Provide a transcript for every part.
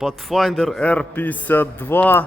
Pathfinder R52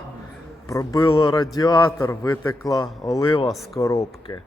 пробило радіатор, витекла олива з коробки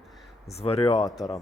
з варіатора.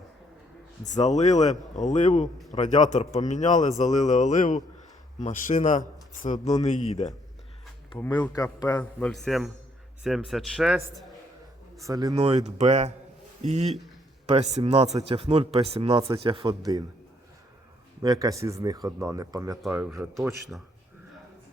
Залили оливу, радіатор поміняли, залили оливу, машина все одно не їде. Помилка P0776, соліноїд B і P17F0, P17F1. Ну, якась із них одна, не пам'ятаю вже точно.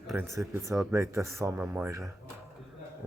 В принципі, це одне й те саме майже.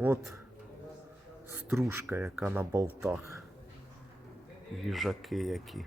От стружка, яка на болтах. Їжаки які.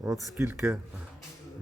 От скільки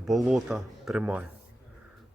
болота тримай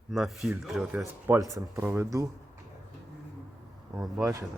на фільтрі. От я пальцем проведу. От бачите?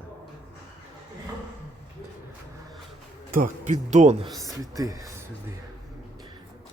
Так, піддон, світи сюди.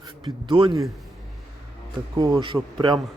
В піддоні такого, що прям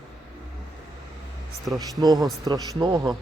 страшного страшного,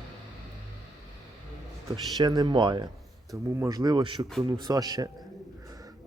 то ще немає. Тому можливо, що конуса ще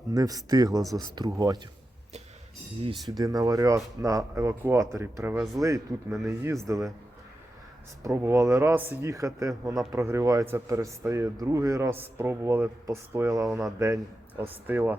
не встигла застругати. Її сюди на, варіат... на евакуаторі привезли, і тут ми не їздили. Спробували раз їхати, вона прогрівається, перестає. Другий раз спробували, постояла вона день, остила,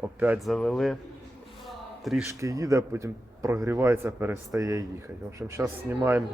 опять завели. Трішки їде, потім прогрівається, перестає їхати. В общем, зараз знімаємо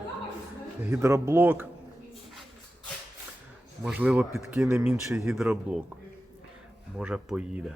гідроблок. Можливо, підкинемо інший гідроблок. Може поїде.